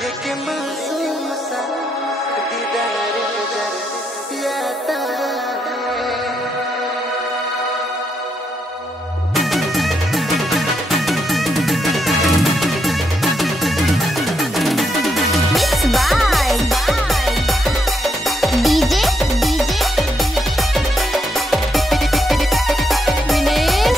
Proyectemos un musa,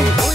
Hey.